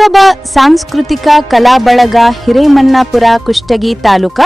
ಸೌರಭ ಸಾಂಸ್ಕೃತಿಕ ಕಲಾ ಬಳಗ ಹಿರೇಮನ್ನಾಪುರ ಕುಷ್ಟಗಿ ತಾಲೂಕ,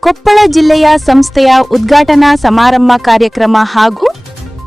ಕೊಪ್ಪಳ ಜಿಲ್ಲೆಯ ಸಂಸ್ಥೆಯ ಉದ್ಘಾಟನಾ ಸಮಾರಂಭ ಕಾರ್ಯಕ್ರಮ ಹಾಗೂ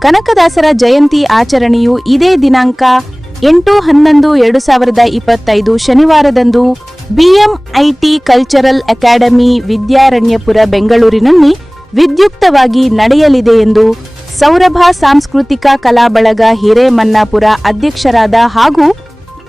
ಕನಕದಾಸರ ಜಯಂತಿ ಆಚರಣೆಯು ಇದೇ ದಿನಾಂಕ ಎಂಟು ಹನ್ನೊಂದು ಎರಡು ಸಾವಿರದ ಇಪ್ಪತ್ತೈದು ಶನಿವಾರದಂದು ಬಿಎಂಐಟಿ ಕಲ್ಚರಲ್ ಅಕಾಡೆಮಿ ವಿದ್ಯಾರಣ್ಯಪುರ ಬೆಂಗಳೂರಿನಲ್ಲಿ ವಿದ್ಯುಕ್ತವಾಗಿ ನಡೆಯಲಿದೆ ಎಂದು ಸೌರಭ ಸಾಂಸ್ಕೃತಿಕ ಕಲಾ ಬಳಗ ಹಿರೇಮನ್ನಾಪುರ ಅಧ್ಯಕ್ಷರಾದ ಹಾಗೂ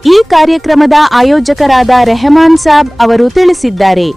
ಈ ಕಾರ್ಯಕ್ರಮದ ಆಯೋಜಕರಾದ ರೆಹಮಾನ್ ಸಾಬ್ ಅವರು ತಿಳಿಸಿದ್ದಾರೆ.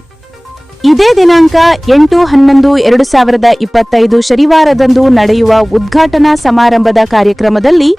ಇದೇ ದಿನಾಂಕ ಎಂಟು ಹನ್ನೊಂದು ಎರಡು ಸಾವಿರದ ಇಪ್ಪತ್ತೈದು ಶನಿವಾರದಂದು ನಡೆಯುವ ಉದ್ಘಾಟನಾ ಸಮಾರಂಭದ ಕಾರ್ಯಕ್ರಮದಲ್ಲಿ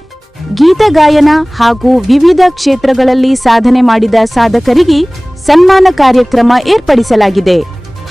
ಗೀತಗಾಯನ ಹಾಗೂ ವಿವಿಧ ಕ್ಷೇತ್ರಗಳಲ್ಲಿ ಸಾಧನೆ ಮಾಡಿದ ಸಾಧಕರಿಗೆ ಸನ್ಮಾನ ಕಾರ್ಯಕ್ರಮ ಏರ್ಪಡಿಸಲಾಗಿದೆ.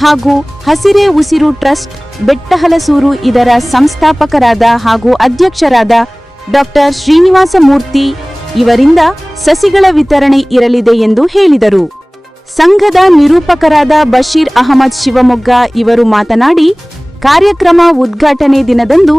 ಹಾಗೂ ಹಸಿರೆ ಉಸಿರು ಟ್ರಸ್ಟ್, ಬೆಟ್ಟಹಲಸೂರು ಇದರ ಸಂಸ್ಥಾಪಕರಾದ ಹಾಗೂ ಅಧ್ಯಕ್ಷರಾದ ಡಾಕ್ಟರ್ ಶ್ರೀನಿವಾಸ ಮೂರ್ತಿ ಇವರಿಂದ ಸಸಿಗಳ ವಿತರಣೆ ಇರಲಿದೆ ಎಂದು ಹೇಳಿದರು. ಸಂಘದ ನಿರೂಪಕರಾದ ಬಶೀರ್ ಅಹಮದ್ ಶಿವಮೊಗ್ಗ ಇವರು ಮಾತನಾಡಿ, ಕಾರ್ಯಕ್ರಮ ಉದ್ಘಾಟನೆ ದಿನದಂದು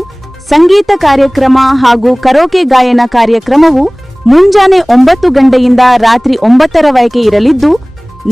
ಸಂಗೀತ ಕಾರ್ಯಕ್ರಮ ಹಾಗೂ ಕರೋಕೆ ಗಾಯನ ಕಾರ್ಯಕ್ರಮವು ಮುಂಜಾನೆ ಒಂಬತ್ತು ಗಂಟೆಯಿಂದ ರಾತ್ರಿ ಒಂಬತ್ತರವರೆಗೆ ಇರಲಿದ್ದು,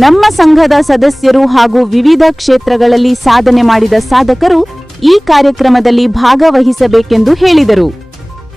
ನಮ್ಮ ಸಂಘದ ಸದಸ್ಯರು ಹಾಗೂ ವಿವಿಧ ಕ್ಷೇತ್ರಗಳಲ್ಲಿ ಸಾಧನೆ ಮಾಡಿದ ಸಾಧಕರು ಈ ಕಾರ್ಯಕ್ರಮದಲ್ಲಿ ಭಾಗವಹಿಸಬೇಕೆಂದು ಹೇಳಿದರು.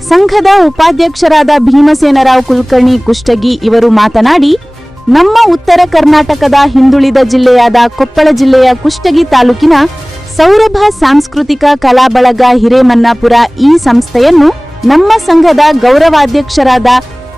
ಸಂಘದ ಉಪಾಧ್ಯಕ್ಷರಾದ ಭೀಮಸೇನರಾವ್ ಕುಲಕರ್ಣಿ ಕುಷ್ಟಗಿ ಇವರು ಮಾತನಾಡಿ, ನಮ್ಮ ಉತ್ತರ ಕರ್ನಾಟಕದ ಹಿಂದುಳಿದ ಜಿಲ್ಲೆಯಾದ ಕೊಪ್ಪಳ ಜಿಲ್ಲೆಯ ಕುಷ್ಟಗಿ ತಾಲೂಕಿನ ಸೌರಭ ಸಾಂಸ್ಕೃತಿಕ ಕಲಾಬಳಗ ಹಿರೇಮನ್ನಾಪುರ ಈ ಸಂಸ್ಥೆಯನ್ನು ನಮ್ಮ ಸಂಘದ ಗೌರವಾಧ್ಯಕ್ಷರಾದ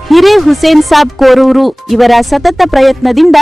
ಹಿರೇ ಹುಸೇನ್ ಸಾಬ್ ಕೋರೂರು ಇವರ ಸತತ ಪ್ರಯತ್ನದಿಂದ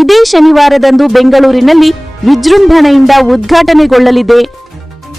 ಇದೇ ಶನಿವಾರದಂದು ಬೆಂಗಳೂರಿನಲ್ಲಿ ವಿಜೃಂಭಣೆಯಿಂದ ಉದ್ಘಾಟನೆಗೊಳ್ಳಲಿದೆ.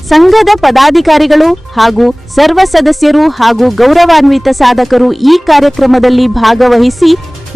ಸಂಘದ ಪದಾಧಿಕಾರಿಗಳು ಹಾಗೂ ಸರ್ವ ಸದಸ್ಯರು ಹಾಗೂ ಗೌರವಾನ್ವಿತ ಸಾಧಕರು ಈ ಕಾರ್ಯಕ್ರಮದಲ್ಲಿ ಭಾಗವಹಿಸಿ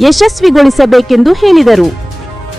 ಯಶಸ್ವಿಗೊಳಿಸಬೇಕೆಂದು ಹೇಳಿದರು.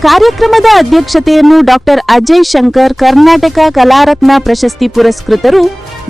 ಕಾರ್ಯಕ್ರಮದ ಅಧ್ಯಕ್ಷತೆಯನ್ನು ಡಾಕ್ಟರ್ ಅಜಯ್ ಶಂಕರ್, ಕರ್ನಾಟಕ ಕಲಾರತ್ನ ಪ್ರಶಸ್ತಿ ಪುರಸ್ಕೃತರು,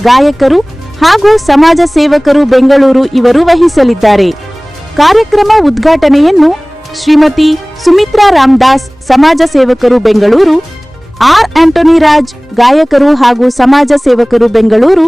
ಗಾಯಕರು ಹಾಗೂ ಸಮಾಜ ಸೇವಕರು ಬೆಂಗಳೂರು ಇವರು ವಹಿಸಲಿದ್ದಾರೆ. ಕಾರ್ಯಕ್ರಮ ಉದ್ಘಾಟನೆಯನ್ನು ಶ್ರೀಮತಿ ಸುಮಿತ್ರಾ ರಾಮದಾಸ್, ಸಮಾಜ ಸೇವಕರು ಬೆಂಗಳೂರು ಆರ್ ಆಂಟೋನಿ ರಾಜ್, ಗಾಯಕರು ಹಾಗೂ ಸಮಾಜ ಸೇವಕರು ಬೆಂಗಳೂರು,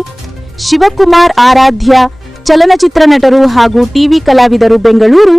ಶಿವಕುಮಾರ್ ಆರಾಧ್ಯ, ಚಲನಚಿತ್ರ ನಟರು ಹಾಗೂ ಟಿವಿ ಕಲಾವಿದರು ಬೆಂಗಳೂರು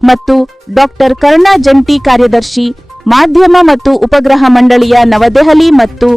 ಮತ್ತು ಡಾಕ್ಟರ್ ಕರ್ಣಾ ಜಂಟಿ ಕಾರ್ಯದರ್ಶಿ, ಮಾಧ್ಯಮ ಮತ್ತು ಉಪಗ್ರಹ ಮಂಡಳಿಯ ನವದೆಹಲಿ ಮತ್ತು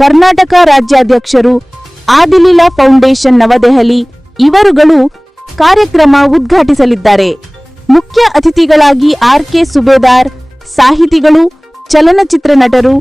ಕರ್ನಾಟಕ ರಾಜ್ಯಾಧ್ಯಕ್ಷರು, ಆದಿಲೀಲಾ ಫೌಂಡೇಶನ್ ನವದೆಹಲಿ ಇವರುಗಳು ಕಾರ್ಯಕ್ರಮ ಉದ್ಘಾಟಿಸಲಿದ್ದಾರೆ. ಮುಖ್ಯ ಅತಿಥಿಗಳಾಗಿ ಆರ್ ಕೆ ಸುಬೇದಾರ್, ಸಾಹಿತಿಗಳು, ಚಲನಚಿತ್ರ ನಟರು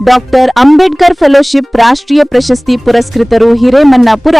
ಡಾಕ್ಟರ್ ಅಂಬೇಡ್ಕರ್ ಫೆಲೋಶಿಪ್ ರಾಷ್ಟ್ರೀಯ ಪ್ರಶಸ್ತಿ ಪುರಸ್ಕೃತರು Hiremannapura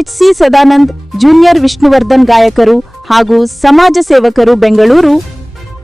H C Sadanand, junior Vishnuvardhan ಗಾಯಕರು ಹಾಗೂ ಸಮಾಜ ಸೇವಕರು ಬೆಂಗಳೂರು,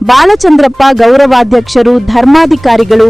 ಬಾಲಚಂದ್ರಪ್ಪ ಗೌರವಾಧ್ಯಕ್ಷರು, ಧರ್ಮಾಧಿಕಾರಿಗಳು,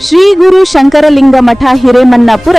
ಶ್ರೀ ಗುರು ಶಂಕರಲಿಂಗ ಮಠ ಹಿರೇಮನ್ನಾಪುರ,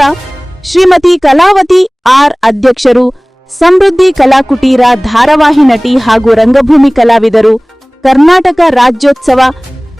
ಶ್ರೀಮತಿ ಕಲಾವತಿ ಆರ್ ಅಧ್ಯಕ್ಷರು, ಸಮೃದ್ಧಿ ಕಲಾಕುಟೀರ ಧಾರಾವಾಹಿ ನಟಿ ಹಾಗೂ ರಂಗಭೂಮಿ ಕಲಾವಿದರು, ಕರ್ನಾಟಕ ರಾಜ್ಯೋತ್ಸವ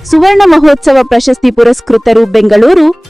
ಸುವರ್ಣ ಮಹೋತ್ಸವ ಪ್ರಶಸ್ತಿ ಪುರಸ್ಕೃತರು ಬೆಂಗಳೂರು.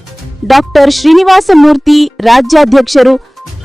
ಡಾಕ್ಟರ್ ಶ್ರೀನಿವಾಸ ಮೂರ್ತಿ ರಾಜ್ಯಾಧ್ಯಕ್ಷರು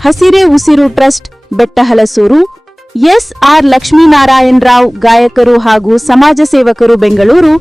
Hasire Usiru trust, Bettahalasuru. S R Lakshminarayana Rao ಗಾಯಕರು ಹಾಗೂ ಸಮಾಜ ಸೇವಕರು ಬೆಂಗಳೂರು.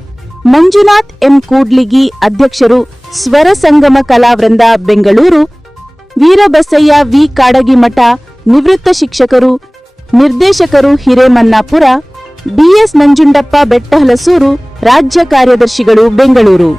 ಮಂಜುನಾಥ್ ಎಂ ಕೂಡ್ಲಿಗಿ, ಅಧ್ಯಕ್ಷರು ಸ್ವರ ಸಂಗಮ ಕಲಾವೃಂದ ಬೆಂಗಳೂರು. ವೀರಬಸಯ್ಯ ವಿ ಕಾಡಗಿಮಠ, ನಿವೃತ್ತ ಶಿಕ್ಷಕರು. ನಿರ್ದೇಶಕರು ಹಿರೇಮನ್ನಾಪುರ. ಬಿಎಸ್ ನಂಜುಂಡಪ್ಪ, ಬೆಟ್ಟಹಲಸೂರು. ರಾಜ್ಯ ಕಾರ್ಯದರ್ಶಿಗಳು ಬೆಂಗಳೂರು.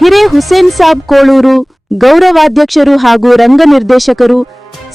ಹಿರೇ ಹುಸೇನ್ ಸಾಬ್ ಕೋಳೂರು, ಗೌರವಾಧ್ಯಕ್ಷರು ಹಾಗೂ ರಂಗ ನಿರ್ದೇಶಕರು,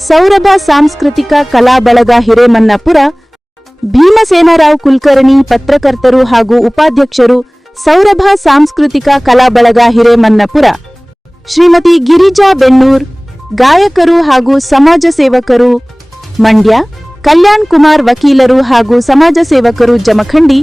ಸೌರಭ ಸಾಂಸ್ಕೃತಿಕ ಕಲಾ ಬಳಗ ಹಿರೇಮನ್ನಾಪುರ ಭೀಮಸೇನರಾವ್ ಕುಲಕರ್ಣಿ ಪತ್ರಕರ್ತರು ಹಾಗೂ ಉಪಾಧ್ಯಕ್ಷರು, ಸೌರಭ ಸಾಂಸ್ಕೃತಿಕ ಕಲಾ ಬಳಗ ಹಿರೇಮನ್ನಪುರ. ಶ್ರೀಮತಿ ಗಿರಿಜಾ ಬೆನ್ನೂರ್ ಗಾಯಕರು ಹಾಗೂ ಸಮಾಜ ಸೇವಕರು, ಮಂಡ್ಯ, ಕಲ್ಯಾಣ್ ಕುಮಾರ್ ವಕೀಲರು ಹಾಗೂ ಸಮಾಜ ಸೇವಕರು ಜಮಖಂಡಿ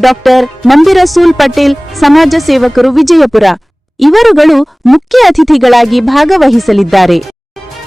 ಡಾಕ್ಟರ್ ಮಂದಿರಸೂಲ್ ಪಟೇಲ್, ಸಮಾಜ ಸೇವಕರು ವಿಜಯಪುರ. ಇವರುಗಳು ಮುಖ್ಯ ಅತಿಥಿಗಳಾಗಿ ಭಾಗವಹಿಸಲಿದ್ದಾರೆ.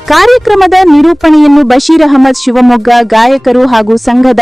ಕಾರ್ಯಕ್ರಮದ ನಿರೂಪಣೆಯನ್ನು ಬಶೀರ್ ಅಹಮದ್ ಶಿವಮೊಗ್ಗ ಗಾಯಕರು ಹಾಗೂ ಸಂಘದ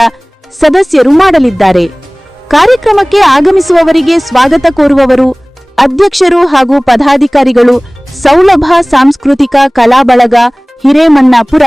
ಸದಸ್ಯರು ಮಾಡಲಿದ್ದಾರೆ. ಕಾರ್ಯಕ್ರಮಕ್ಕೆ ಆಗಮಿಸುವವರಿಗೆ ಸ್ವಾಗತ ಕೋರುವವರು ಅಧ್ಯಕ್ಷರು ಹಾಗೂ ಪದಾಧಿಕಾರಿಗಳು ಸೌಲಭ ಸಾಂಸ್ಕೃತಿಕ ಕಲಾ ಬಳಗ ಹಿರೇಮನ್ನಾಪುರ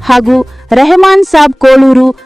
ಹಾಗೂ ರೆಹಮಾನ್ ಸಾಬ್ ಕೋಳೂರು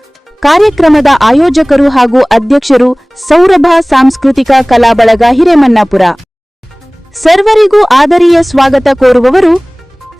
ಕಾರ್ಯಕ್ರಮದ ಆಯೋಜಕರು ಹಾಗೂ ಅಧ್ಯಕ್ಷರು ಸೌರಭ ಸಾಂಸ್ಕೃತಿಕ ಕಲಾ ಬಳಗ ಹಿರೇಮನ್ನಾಪುರ ಸರ್ವರಿಗೂ ಆದರೀಯ ಸ್ವಾಗತ ಕೋರುವವರು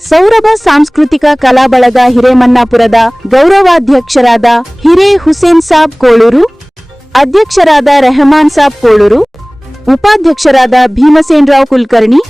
ಸೌರಭ ಸಾಂಸ್ಕೃತಿಕ ಕಲಾ ಬಳಗ ಹಿರೇಮನ್ನಾಪುರದ ಗೌರವಾಧ್ಯಕ್ಷರಾದ ಹಿರೇ ಹುಸೇನ್ ಸಾಬ್ ಕೋಳೂರು, ಅಧ್ಯಕ್ಷರಾದ ರೆಹಮಾನ್ ಸಾಬ್ ಕೋಳೂರು, ಉಪಾಧ್ಯಕ್ಷರಾದ ಭೀಮಸೇನರಾವ್ ಕುಲಕರ್ಣಿ,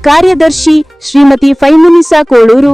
ಕಾರ್ಯದರ್ಶಿ ಶ್ರೀಮತಿ ಫೈಮುನಿಸಾ ಕೋಳೂರು,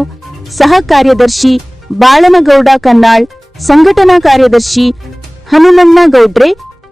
ಸಹ ಕಾರ್ಯದರ್ಶಿ ಬಾಳನಗೌಡ ಕನ್ನಾಳ್ ಸಂಘಟನಾ ಕಾರ್ಯದರ್ಶಿ ಹನುಮಣ್ಣ ಗೌಡ್ರೆ,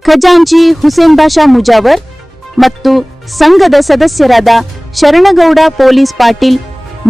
ಖಜಾಂಚಿ ಹುಸೇನ್ ಬಾಷಾ ಮುಜಾವರ್ ಮತ್ತು ಸಂಘದ ಸದಸ್ಯರಾದ ಶರಣಗೌಡ ಪೊಲೀಸ್ ಪಾಟೀಲ್,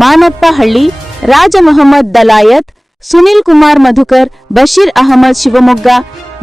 ಮಾನಪ್ಪ ಹಳ್ಳಿ, ರಾಜ ಮೊಹಮ್ಮದ್ ದಲಾಯತ್, ಸುನಿಲ್ ಕುಮಾರ್ ಮಧುಕರ್, ಬಶೀರ್ ಅಹಮದ್ ಶಿವಮೊಗ್ಗ,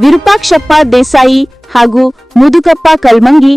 ವಿರೂಪಾಕ್ಷಪ್ಪ ದೇಸಾಯಿ ಹಾಗೂ ಮುದುಕಪ್ಪ ಕಲ್ಮಂಗಿ,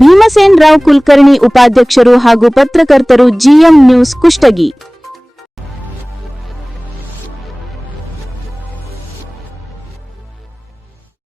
ಭೀಮಸೇನ್ ರಾವ್ ಕುಲಕರ್ಣಿ ಉಪಾಧ್ಯಕ್ಷರು ಹಾಗೂ ಪತ್ರಕರ್ತರು ಜಿಎಂ ನ್ಯೂಸ್ ಕುಷ್ಟಗಿ.